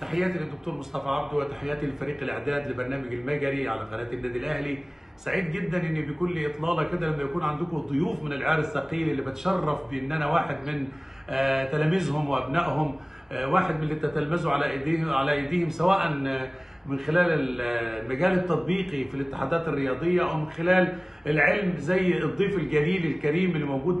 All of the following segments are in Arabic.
تحياتي للدكتور مصطفى عبده وتحياتي لفريق الإعداد لبرنامج المجري على قناة النادي الأهلي. سعيد جدا ان لي إطلالة كده لما يكون عندكم ضيوف من العيار الثقيل اللي بتشرف بإن أنا واحد من آه، تلاميذهم وأبنائهم آه، واحد من اللي تتلمذوا على ايديهم على إيديهم سواء آه، من خلال المجال التطبيقي في الاتحادات الرياضية أو من خلال العلم زي الضيف الجليل الكريم اللي موجود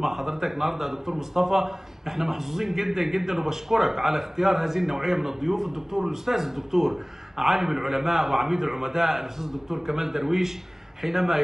مع حضرتك النهارده يا دكتور مصطفى. إحنا محظوظين جدا جدا وبشكرك على اختيار هذه النوعية من الضيوف. الدكتور الأستاذ الدكتور عالم العلماء وعميد العمداء الأستاذ الدكتور كمال درويش حينما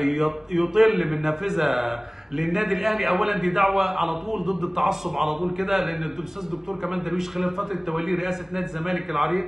يطل من نافذة للنادي الأهلي. اولا دي دعوة على طول ضد التعصب على طول كده لأن الاستاذ الدكتور كمال درويش خلال فترة توليه رئاسة نادي الزمالك العريق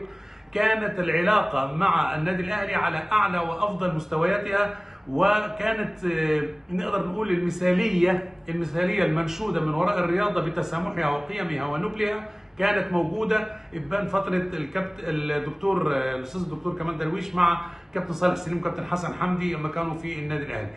كانت العلاقة مع النادي الأهلي على أعلى وأفضل مستوياتها وكانت آه، نقدر نقول المثالية المثالية المنشودة من وراء الرياضة بتسامحها وقيمها ونبلها كانت موجودة ابان فترة الكابت الدكتور آه، الأستاذ الدكتور كمال درويش مع كابتن صالح سليم وكابتن حسن حمدي لما كانوا في النادي الأهلي.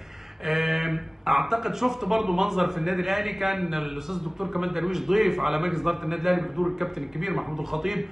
أعتقد شفت برضو منظر في النادي الأهلي كان الأستاذ الدكتور كمال درويش ضيف على مجلس إدارة النادي الأهلي بحضور الكابتن الكبير محمود الخطيب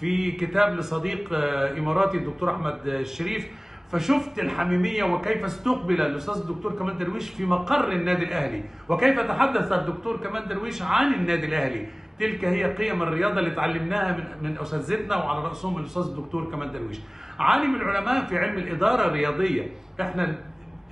في كتاب لصديق آه، إماراتي الدكتور أحمد الشريف. فشفت الحميمية وكيف استقبل الأستاذ الدكتور كمال درويش في مقر النادي الأهلي وكيف تحدث الدكتور كمال درويش عن النادي الأهلي. تلك هي قيم الرياضة اللي تعلمناها من من اساتذتنا وعلى رأسهم الأستاذ الدكتور كمال درويش. عالم العلماء في علم الإدارة الرياضية. إحنا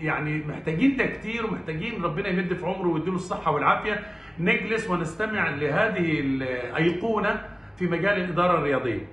يعني محتاجين ده كتير ومحتاجين ربنا يمد في عمره ويديله الصحة والعافية. نجلس ونستمع لهذه الأيقونة. في مجال الإدارة الرياضية.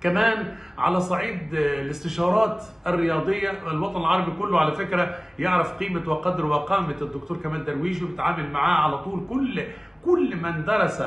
كمان على صعيد الاستشارات الرياضية الوطن العربي كله على فكرة يعرف قيمة وقدر وقامة الدكتور كمال درويش وبيتعامل معاه على طول. كل كل من درس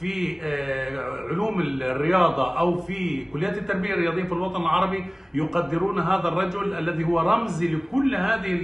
في آه، علوم الرياضة أو في كليات التربية الرياضية في الوطن العربي يقدرون هذا الرجل الذي هو رمز لكل هذه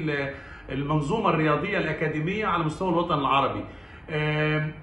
المنظومة الرياضية الأكاديمية على مستوى الوطن العربي.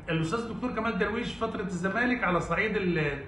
الأستاذ الدكتور كمال درويش فترة الزمالك على صعيد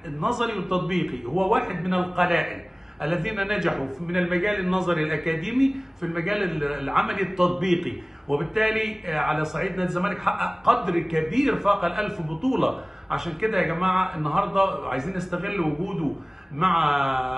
النظري والتطبيقي هو واحد من القلائل الذين نجحوا من المجال النظري الأكاديمي في المجال العملي التطبيقي. وبالتالي آه، على صعيد نادي الزمالك حقق قدر كبير فاق الألف بطولة عشان كده يا جماعة النهاردة عايزين نستغل وجوده مع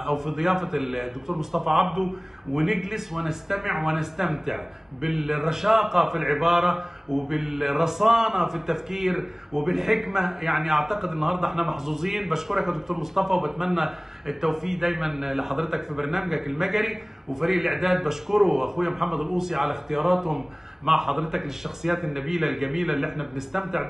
أو في ضيافة الدكتور مصطفى عبده ونجلس ونستمع ونستمتع بالرشاقة في العبارة وبالرصانة في التفكير وبالحكمة. يعني أعتقد النهارده إحنا محظوظين. بشكرك يا دكتور مصطفى وبتمنى التوفيق دايما لحضرتك في برنامجك المجري. وفريق الإعداد بشكره واخويا محمد القوصي على اختياراتهم مع حضرتك للشخصيات النبيلة الجميلة اللي إحنا بنستمتع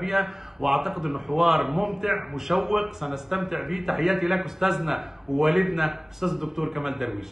بيها وأعتقد إنه حوار ممتع مشوق سنستمتع به تحياتي لك أستاذنا ووالدنا أستاذ الدكتور كمال درويش.